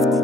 lefty.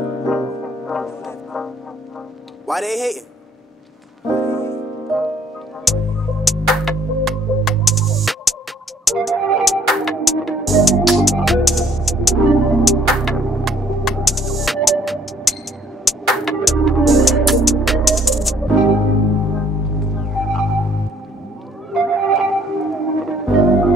Why they hating?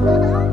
Mama,